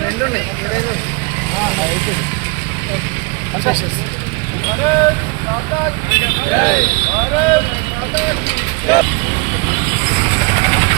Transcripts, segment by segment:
రెండున్నాయి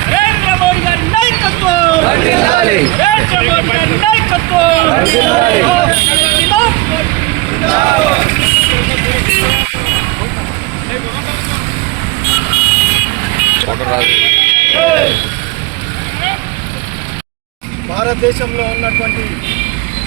నరేంద్ర మోడీ గారి నాయకత్వం! నరేంద్ర మోడీ గారి నాయకత్వం! భారతదేశంలో ఉన్నటువంటి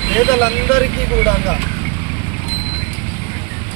పేదలందరికీ కూడా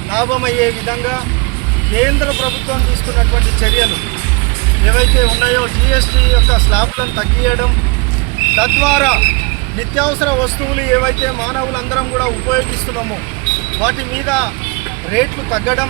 లాభమయ్యే విధంగా కేంద్ర ప్రభుత్వం తీసుకున్నటువంటి చర్యలు ఏవైతే ఉన్నాయో జిఎస్టీ యొక్క స్లాబ్లను తగ్గియడం తద్వారా నిత్యావసర వస్తువులు ఏవైతే మానవులందరం కూడా ఉపయోగిస్తున్నామో వాటి మీద రేట్లు తగ్గడం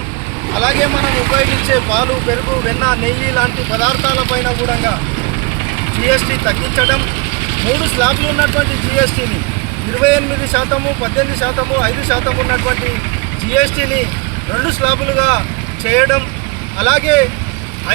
అలాగే మనం ఉపయోగించే పాలు పెరుగు వెన్న నెయ్యి లాంటి పదార్థాలపైన కూడా జిఎస్టీ తగ్గించడం మూడు స్లాబ్లు ఉన్నటువంటి జిఎస్టీని ఇరవై ఎనిమిది శాతము పద్దెనిమిది శాతము ఐదు శాతం ఉన్నటువంటి జిఎస్టీని రెండు స్లాబులుగా చేయడం అలాగే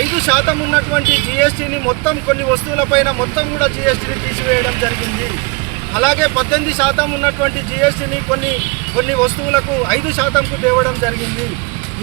ఐదు శాతం ఉన్నటువంటి జిఎస్టీని మొత్తం కొన్ని వస్తువులపైన మొత్తం కూడా జిఎస్టీని తీసివేయడం జరిగింది. అలాగే పద్దెనిమిది శాతం ఉన్నటువంటి జిఎస్టీని కొన్ని కొన్ని వస్తువులకు ఐదు శాతంకు తేవడం జరిగింది.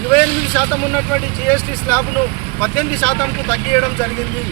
ఇరవై ఎనిమిది శాతం ఉన్నటువంటి జిఎస్టీ స్లాబ్ను పద్దెనిమిది శాతంకు తగ్గియడం జరిగింది.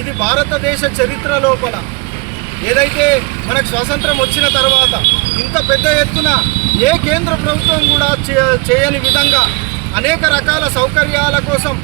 ఇది భారతదేశ చరిత్ర లోపల. ఏదైతే మనకు స్వాతంత్రం వచ్చిన తర్వాత ఇంత పెద్ద ఎత్తున ఏ కేంద్ర ప్రభుత్వం కూడా చే- చేయని విధంగా అనేక రకాల సౌకర్యాల కోసం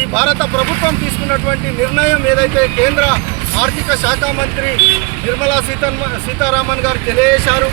ఈ భారత ప్రభుత్వం తీసుకున్నటువంటి నిర్ణయం ఏదైతే కేంద్ర ఆర్థిక శాఖ మంత్రి నిర్మలా సీతన్ సీతారామన్ గారు తెలియజేశారు.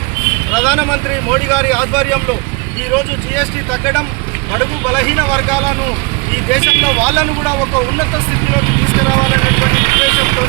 ప్రధానమంత్రి మోడీ గారి ఆధ్వర్యంలో ఈరోజు జిఎస్టీ తగ్గడం అడుగు బలహీన వర్గాలను ఈ దేశంలో వాళ్ళను కూడా ఒక ఉన్నత స్థితిలోకి తీసుకురావాలనేటువంటి ఉద్దేశంతో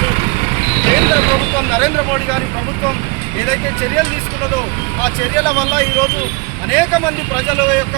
కేంద్ర ప్రభుత్వం నరేంద్ర మోడీ గారి ప్రభుత్వం ఏదైతే చర్యలు తీసుకున్నదో ఆ చర్యల వల్ల ఈరోజు అనేక మంది ప్రజల యొక్క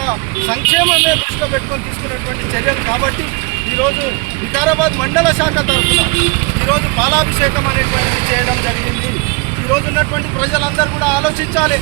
సంక్షేమమే దృష్టిలో పెట్టుకొని తీసుకున్నటువంటి చర్యలు కాబట్టి ఈరోజు వికారాబాద్ మండల శాఖ తరఫున ఈరోజు పాలాభిషేకం అనేటువంటిది చేయడం జరిగింది. ఈరోజు ఉన్నటువంటి ప్రజలందరూ కూడా ఆలోచించాలి.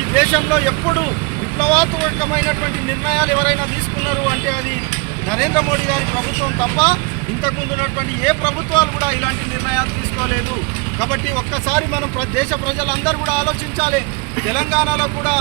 ఈ దేశంలో ఎప్పుడు విప్లవాత్మకమైనటువంటి నిర్ణయాలు ఎవరైనా తీసుకున్నారు అంటే అది నరేంద్ర మోడీ గారి ప్రభుత్వం తప్ప ఇంతకుముందు ఉన్నటువంటి ఏ ప్రభుత్వాలు కూడా ఇలాంటి నిర్ణయాలు తీసుకోలేదు. కాబట్టి ఒక్కసారి మనం ప్ర- దేశ ప్రజలందరూ కూడా ఆలోచించాలి. తెలంగాణలో కూడా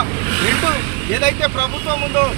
రెండు ఏదైతే ప్రభుత్వం ఉందో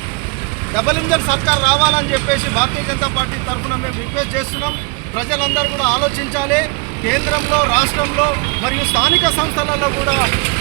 డబల్ ఇంజన్ సర్కార్ రావాలని చెప్పేసి భారతీయ జనతా పార్టీ తరఫున మేము రిక్వెస్ట్ చేస్తున్నాం. ప్రజలందరూ కూడా ఆలోచించాలి. కేంద్రంలో రాష్ట్రంలో మరియు స్థానిక సంస్థలలో కూడా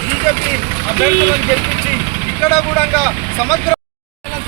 బీజేపీ అభ్యర్థులను గెలిపించి ఇక్కడ కూడా సమగ్ర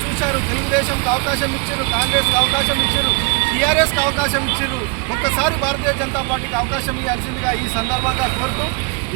చూశారు. తెలుగుదేశంకి అవకాశం ఇచ్చారు కాంగ్రెస్కి అవకాశం ఇచ్చారు టీఆర్ఎస్కి అవకాశం ఇచ్చారు. ఒక్కసారి భారతీయ జనతా పార్టీకి అవకాశం ఇవ్వాల్సిందిగా ఈ సందర్భంగా కోరుతూ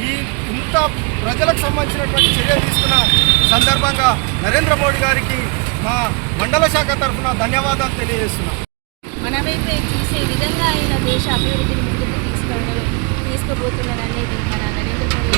ఈ ఇంత ప్రజలకు సంబంధించినటువంటి చర్యలు తీసుకున్న సందర్భంగా నరేంద్ర మోడీ గారికి మా మండల శాఖ తరఫున ధన్యవాదాలు తెలియజేస్తున్నాం. మన చూసే విధంగా ఆయన దేశ అభివృద్ధిని ముందుకు తీసుకెళ్ళడం తీసుకుపోతున్నారు మన నరేంద్ర మోడీ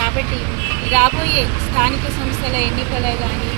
కాబట్టి రాబోయే స్థానిక సంస్థల ఎన్నికలు కానీ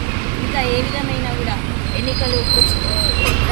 ఇంకా ఏ విధమైన కూడా ఎన్నికలు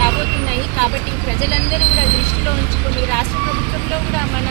రాబోతున్నాయి. కాబట్టి ప్రజలందరూ కూడా దృష్టిలో ఉంచుకొని రాష్ట్ర ప్రభుత్వంలో కూడా మన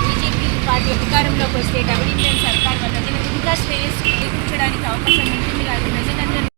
బీజేపీ పార్టీ అధికారంలోకి వస్తే డబుల్ ఇంజన్ సర్కార్ వల్ల ప్రజలకు ఇంకా శ్రేయస్సు చేకూర్చడానికి అవకాశం ఉంటుంది. కానీ ప్రజలందరూ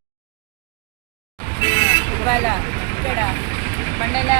ఇవాళ ఇక్కడ మండల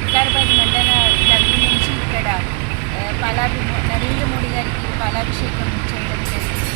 వికారాబాద్ మండల తరఫు నుంచి ఇక్కడ ఆ, పాలాభి నరేంద్ర మోడీ గారికి పాలాభిషేకం చేయడం జరిగింది.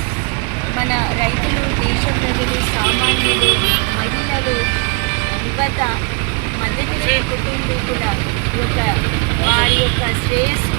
మన రైతులు దేశ ప్రజలు సామాన్యులు మహిళలు యువత మధ్యతరగతి కుటుంబం కూడా ఒక యొక్క వారి యొక్క శ్రేయస్సు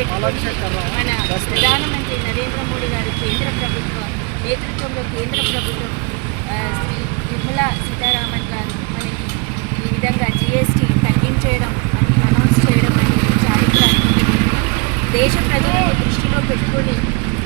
దృష్టిలో మన ప్రధానమంత్రి నరేంద్ర మోడీ గారి కేంద్ర ప్రభుత్వం నేతృత్వంలో కేంద్ర ప్రభుత్వం శ్రీ నిర్మలా సీతారామన్ గారు మనకి ఈ విధంగా జిఎస్టీ తగ్గించేయడం అని అనౌన్స్ చేయడం అనేది చారిత్రాత్మక దేశ ప్రజలను దృష్టిలో పెట్టుకొని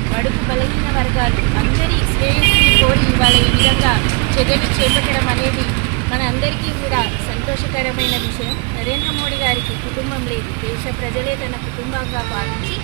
బడుగు బలహీన వర్గాలు అందరి శ్రేయస్సుని కోరి ఇవాళ ఈ విధంగా చర్యలు చేపట్టడం అనేది మన అందరికీ కూడా సంతోషకరమైన విషయం. నరేంద్ర మోడీ గారికి కుటుంబం లేదు. దేశ ప్రజలే తన కుటుంబంగా భావించి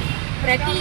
ప్రతి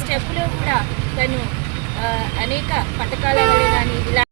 స్టెప్లో కూడా తను ఆ, అనేక పథకాల వల్ల